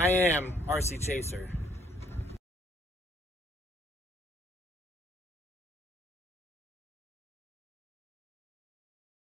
I am RC Chaser.